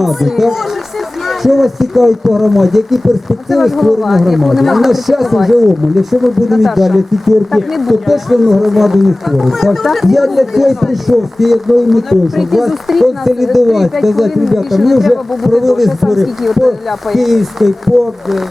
громади, так? Що вас цікавить по громаді? Які перспективи створення громади? нас куди часу вже обмаль. Якщо ми будемо і далі ці так терки, не то точно ми громаду не створимо. Я для цього і прийшов з тією одною метою, щоб вас консолідувати, сказати, ребята, ми вже провели збори по. Київській, по е,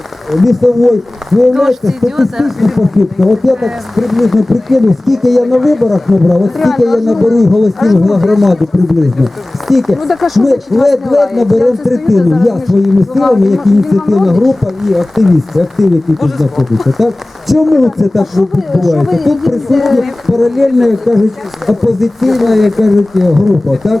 лісовій. Виявляєте, статистична похибка. От я так приблизно прикинув, скільки я на виборах набрав, от скільки я наберу голосів на громаду приблизно. Стільки. Ну, а що Ми ледь-ледь наберемо третину. Я своїми силами, як ініціативна група і активісти, актив, які тут знаходяться. Так? Чому це так що відбувається? Тут присутні паралельна, як кажуть, опозиційна, як кажуть, група, так?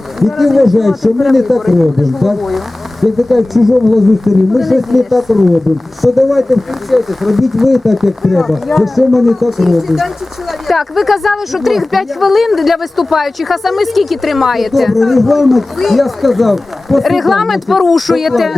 які вважають, що ми не так робимо. Так? Як така в чужому глазу сирі, ми щось не так робимо. То давайте включайтесь, робіть ви так, як треба. Якщо ми не так робимо. Так, ви казали, що 3-5 хвилин для виступаючих, а самі скільки тримаєте? Добре, регламент, я сказав. Регламент порушуєте.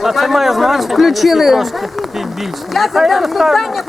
покладу. Це має значення. Включили. більше.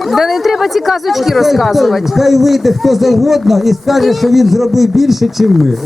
Да не треба ці казочки розказувати. хай вийде хто завгодно і скаже, що він зробив більше, ніж ми.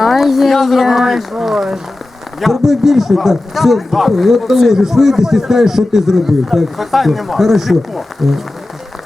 Ай-яй-яй. Зробив більше, так. Все, от доложиш, вийдеш і скажеш, що ти зробив. Так, все, хорошо.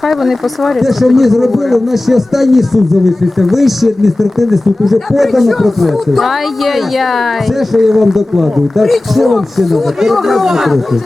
Хай вони Те, що ми зробили, в нас ще останній суд залишився. Вищий адміністративний суд уже подано про це. Ай-яй-яй. Це, що я вам докладую. Так, що вам ще треба? Передати трохи.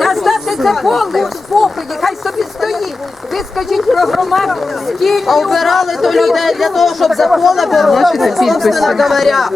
Я це поле в спокої, хай собі стоїть. Ви скажіть про громаду, скільки А убирали то людей для того, щоб за поле боротися, собственно говоря.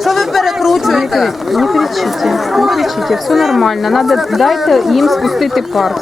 Що ви перекручуєте? Не кричите, не кричите, все нормально. Надо дайте їм спустити пар.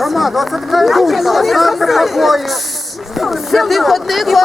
Тихо, тихо.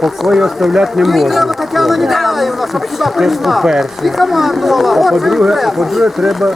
Покою оставляти не можна. Це по-перше. А по-друге, а по-друге, треба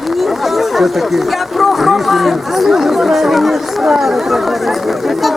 все-таки я про громаду. а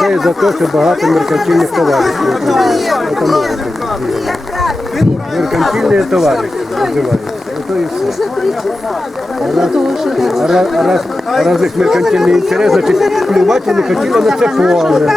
це і за те, що багато меркантильних мало. Меркантильні товариші називаються. Ото і все. Раз, раз, раз їх меркантильний інтерес, значить плювати не хотіла на це поле.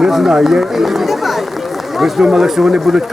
Не знаю. Я... Ви ж думали, що вони будуть